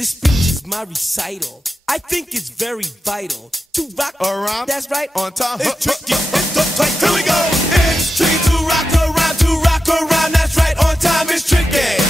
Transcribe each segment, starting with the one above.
This speech is my recital. I think it's very vital to rock Around. That's right. On time. It's tricky. It's so tight. Here we go. It's tricky to rock around, to rock around. That's right. On time. It's tricky.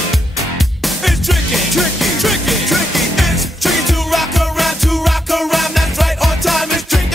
It's tricky. Tricky. Tricky. Tricky. It's tricky to rock around, to rock around. That's right. On time. It's tricky.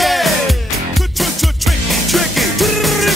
Tricky. Tricky.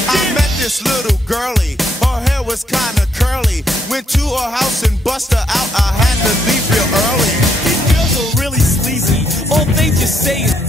I met this little girlie. Her hair was kinda curly. Went to her house and bust her out. I had to